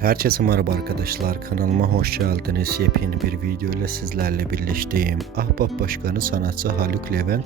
Herkese merhaba arkadaşlar. Kanalıma hoş geldiniz. Yepyeni bir video ile sizlerle birleşteyim. Ahbap Başkanı sanatçı Haluk Levent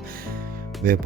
ve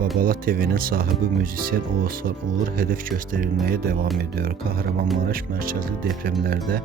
Babala TV'nin sahibi müzisyen Oğuzhan Uğur hedef gösterilmeye devam ediyor. Kahramanmaraş merkezli depremlerde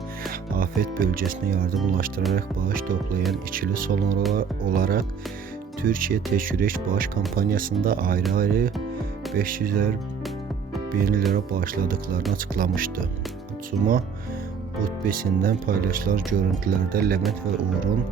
afet bölgesine yardım ulaştırarak bağış toplayan ikili son olarak Türkiye Teşvireç Bağış kampanyasında ayrı ayrı 500'er bin lira bağışladıklarını açıklamıştı. Cuma hutbesinden paylaşılan görüntülerde Levent ve Uğur'un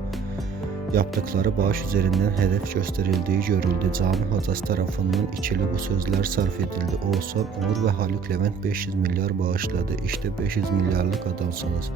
yaptıkları bağış üzerinden hedef gösterildiği görüldü. Cami hocası tarafından ikili bu sözler sarf edildi. Oğuzhan Uğur ve Haluk Levent 500 milyar bağışladı. İşte 500 milyarlık adamsınız.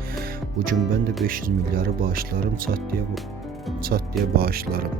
Bugün ben de 500 milyarı bağışlarım, çat diye, çat diye bağışlarım.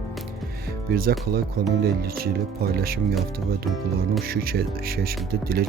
Birce Kalay konuyla ilgili paylaşım yaptı ve duygularını şu şe- şekilde dile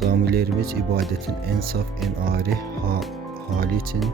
getirdi. Camilerimiz ibadetin en saf, en ari ha- hali için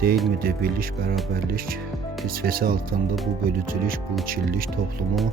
değil midir? Birlik, beraberlik kisvesi altında bu bölücülük, bu kirlilik toplumu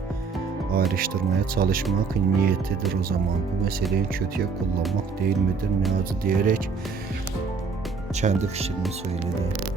ayrıştırmaya çalışmak niyetidir o zaman. Bu meseleyi kötüye kullanmak değil midir? Acı diyerek kendi fikrini söyledi.